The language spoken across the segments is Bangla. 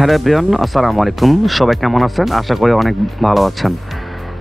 হ্যালো ব্রিয়ন আসসালামু আলাইকুম। সবাই কেমন আছেন? আশা করি অনেক ভালো আছেন।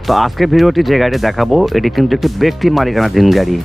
তো আজকে ভিডিওটি যে গাড়ি দেখাবো, এটি কিন্তু একটি ব্যক্তি মালিকানাধীন গাড়ি।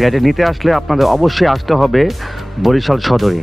গাড়িটি নিতে আসলে আপনাদের অবশ্যই আসতে হবে বরিশাল সদরে।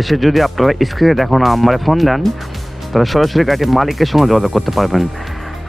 এসে যদি আপনারা স্ক্রিনে দেখো না, আমার ফোন দেন, তাহলে সরাসরি গাড়ির মালিকের সঙ্গে যোগাযোগ করতে পারবেন।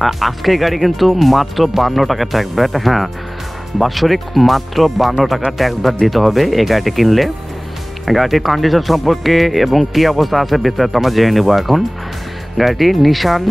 আর আজকে গাড়ি কিন্তু মাত্র বান্ন টাকা ট্যাক্স ভ্যাট হ্যাঁ বাৎসরিক মাত্র বান্ন টাকা ট্যাক্স ভ্যাট দিতে হবে এই গাড়িটি কিনলে। গাড়িটির কন্ডিশন সম্পর্কে এবং কী অবস্থা আছে বিস্তারিত আমরা জেনে নেব এখন। গাড়িটি নিশান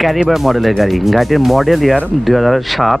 ক্যারিবার মডেলের গাড়ি। গাড়িটির মডেল ইয়ার দুই সাত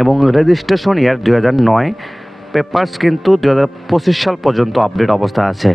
এবং রেজিস্ট্রেশন ইয়ার দুই নয়। পেপার্স কিন্তু দু হাজার পঁচিশ সাল পর্যন্ত আপডেট অবস্থা আছে।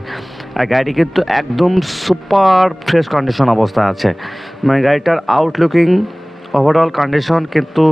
আর গাড়িটি কিন্তু একদম সুপার ফ্রেশ কন্ডিশন অবস্থা আছে। মানে গাড়িটার আউটলুকিং ওভারঅল কন্ডিশন কিন্তু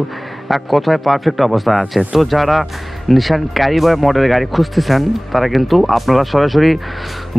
এক কথায় পারফেক্ট অবস্থা আছে। তো যারা নিশান ক্যারিবয় মডেলের গাড়ি খুঁজতেছেন, তারা কিন্তু আপনারা সরাসরি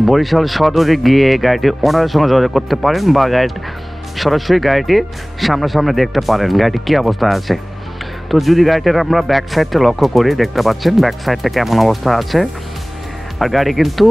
বরিশাল সদরে গিয়ে গাড়িটির ওনারের সঙ্গে যোগাযোগ করতে পারেন বা গাড়ি সরাসরি গাড়িটি সামনাসামনি দেখতে পারেন। গাড়িটি কী অবস্থা আছে? তো যদি গাড়িটার আমরা ব্যাক সাইডটা লক্ষ্য করি, দেখতে পাচ্ছেন ব্যাক সাইডটা কেমন অবস্থা আছে। আর গাড়ি কিন্তু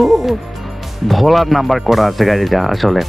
ভোলার নাম্বার করা আছে গাড়িটা আসলে।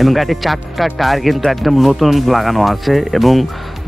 এবং গাড়িটির চারটা টায়ার কিন্তু একদম নতুন লাগানো আছে এবং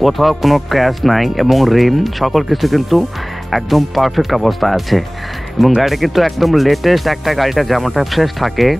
কোথাও কোনো ক্র্যাশ নাই এবং রিম সকল কিছু কিন্তু একদম পারফেক্ট অবস্থা আছে। এবং গাড়িটা কিন্তু একদম লেটেস্ট একটা গাড়িটা যেমনটা ফ্রেশ থাকে,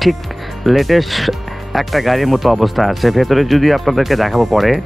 ঠিক লেটেস্ট একটা গাড়ির মতো অবস্থা আছে। ভেতরে যদি আপনাদেরকে দেখাবো পরে,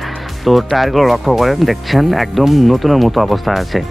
তো টায়ারগুলো লক্ষ্য করেন, দেখছেন, একদম নতুনের মতো অবস্থা আছে।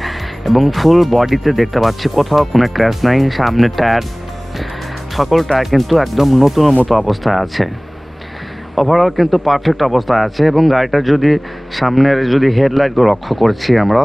এবং ফুল বডিতে দেখতে পাচ্ছি, কোথাও কোনো ক্র্যাশ নাই সামনের টায়ার সকল টায়ার কিন্তু একদম নতুনের মতো অবস্থা আছে। ওভারঅল কিন্তু পারফেক্ট অবস্থায় আছে এবং গাড়িটা যদি সামনের যদি হেডলাইটগুলো লক্ষ্য করছি আমরা,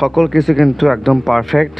সকল কিছু কিন্তু একদম পারফেক্ট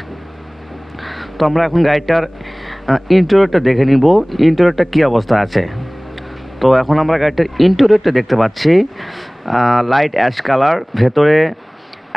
তো আমরা এখন গাড়িটার ইন্টেরিয়রটা দেখে নিব। ইন্টেরিয়রটা কী অবস্থা আছে? তো এখন আমরা গাড়িটার ইন্টেরিয়রটা দেখতে পাচ্ছি। লাইট অ্যাশ কালার ভেতরে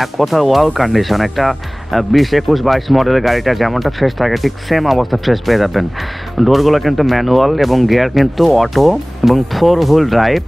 এক কথা ওয়াও কন্ডিশন একটা বিশ একুশ বাইশ মডেলের গাড়িটা যেমনটা ফ্রেশ থাকে, ঠিক সেম অবস্থা ফ্রেশ পেয়ে যাবেন। ডোরগুলো কিন্তু ম্যানুয়াল এবং গিয়ার কিন্তু অটো এবং ফোর হুইল ড্রাইভ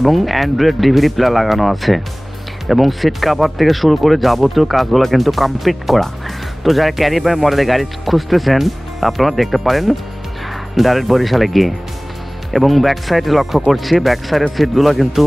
এবং অ্যান্ড্রয়েড ডিভিডি প্লেয়ার লাগানো আছে। এবং সিট কাভার থেকে শুরু করে যাবতীয় কাজগুলো কিন্তু কমপ্লিট করা। তো যারা ক্যারি বাই মডেলের গাড়ি খুঁজতেছেন, আপনারা দেখতে পারেন ডাইরেক্ট বরিশালে গিয়ে। এবং ব্যাক সাইডে লক্ষ্য করছি ব্যাক সাইডের সিটগুলো কিন্তু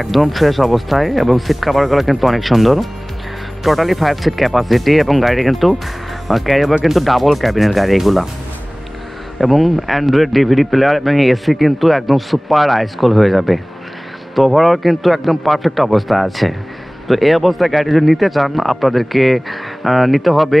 একদম ফ্রেশ অবস্থায় এবং সিট কাভারগুলো কিন্তু অনেক সুন্দর। টোটালি ফাইভ সিট ক্যাপাসিটি এবং গাড়িটা কিন্তু ক্যারিবার কিন্তু ডাবল ক্যাবিনের গাড়ি এগুলা। এবং অ্যান্ড্রয়েড ডিভিডি প্লেয়ার এবং এসি কিন্তু একদম সুপার আইসকোল হয়ে যাবে। তো ওভারঅল কিন্তু একদম পারফেক্ট অবস্থা আছে। তো এই অবস্থায় গাড়ি যদি নিতে চান, আপনাদেরকে নিতে হবে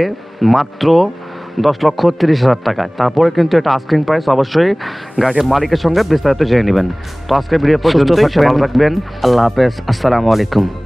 মাত্র দশ লক্ষ তিরিশ হাজার টাকায়। তারপরে কিন্তু এটা আস্কিং প্রাইস অবশ্যই গাড়ির মালিকের সঙ্গে বিস্তারিত জেনে নেবেন। তো আজকে ভিডিও পর্যন্ত ভালো থাকবেন। আল্লাহ হাফেজ। আসসালামু আলাইকুম।